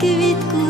квітку